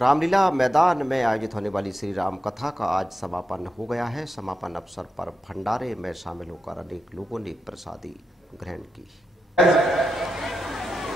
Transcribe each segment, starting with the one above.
रामलीला मैदान में आयोजित होने वाली श्री राम कथा का आज समापन हो गया है। समापन अवसर पर भंडारे में शामिल होकर अनेक लोगों ने प्रसादी ग्रहण की।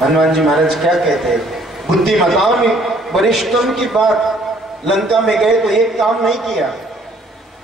हनुमान जी महाराज क्या कहते हैं? बुद्धिमताओं में वरिष्ठों की बात लंका में गए तो एक काम नहीं किया।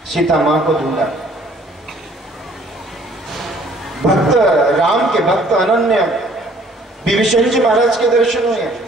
सीता माँ को ढूंढा। भक्त, राम के भक्त अनन्य। विभीषण जी महाराज के दर्शन हुए।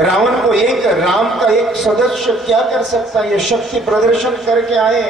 रावण को एक राम का एक सदस्य क्या कर सकता है? ये शक्ति प्रदर्शन करके आए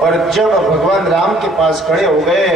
और जब भगवान राम के पास खड़े हो गए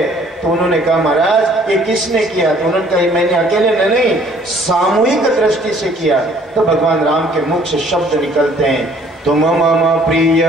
तो उन्होंने कहा, महाराज, ये किसने किया? तो उन्होंने कहा मैंने अकेले ने नहीं, सामूहिक दृष्टि से किया। तो भगवान राम के मुख से शब्द निकलते हैं, तुम मम प्रिय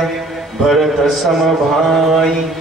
भरत सम भाई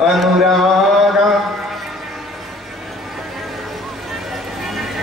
अनुरागा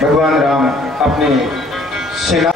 भगवान राम अपने सेना।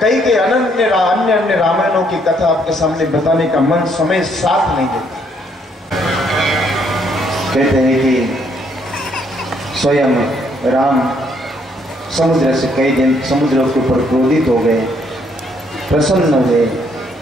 कई के अन्य अन्य अन्य रामायणों की कथा आपके सामने बताने का मन समय साथ नहीं देता। कहते हैं कि स्वयं राम समुद्र से कई दिन समुद्र के ऊपर क्रोधित हो गए। प्रसन्न हुए।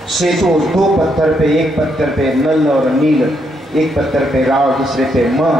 सेतु दो पत्थर पे, एक पत्थर पे नल और नील, एक पत्थर पे राव, दूसरे पे म।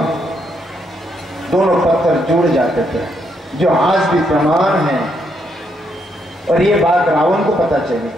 दोनों पत्थर जुड़ जाते थे। जो आज भी प्रमाण है। और ये बात रावण को पता चली।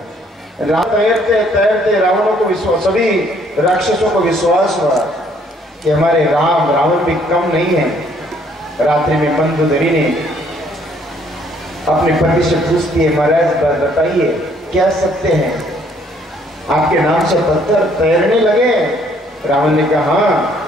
राम तैरते तैरते रावणों को विश्वास सभी राक्षसों को विश्वास हुआ कि हमारे राम, रावण भी कम नहीं है। रात्रि में मंदोदरी ने अपने पति से पूछती है, महाराज बताइए, क्या सत्य है? आपके नाम से पत्थर तैरने लगे? रावण ने कहा हाँ।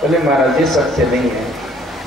बोले, महाराज, ये सत्य नहीं है।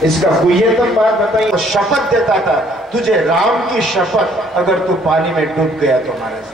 इसका गुह्यतम बात बताइए शपथ देता था, तुझे राम की शपथ अगर तू पानी में डूब गया तो महाराज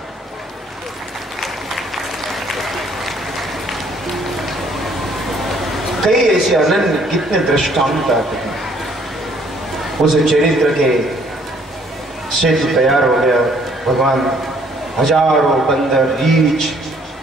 कई ऐसे अनन्य, कितने दृष्टांत आते हैं। उस चरित्र के सेतु तैयार हो गया, भगवान हज़ारों बंदर, रीछ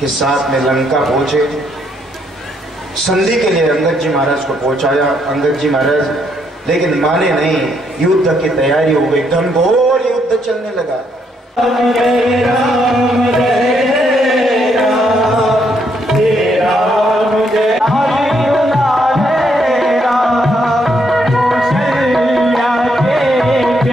के साथ में लंका पहुँचे। संधि के लिए अंगद जी महाराज को पहुँचाया। अंगद जी महाराज, लेकिन माने नहीं, युद्ध की तैयारी हो गई घनघोर युद्ध चलने लगा।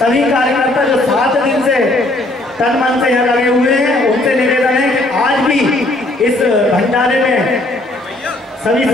सभी कार्यकर्ता जो सात दिन से तन मन से यहाँ लगे हुए हैं उनसे निवेदन है कि आज भी इस भंडारे में सभी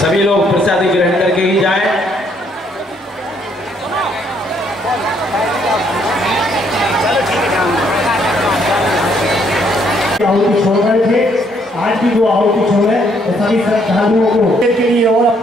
सभी लोग प्रसादी ग्रहण करके ही जाएँ। आहुति छोड़ रहे थे। आज भी जो आहुति छोड़ रहे हैं, सभी श्रद्धालुओं को के लिए और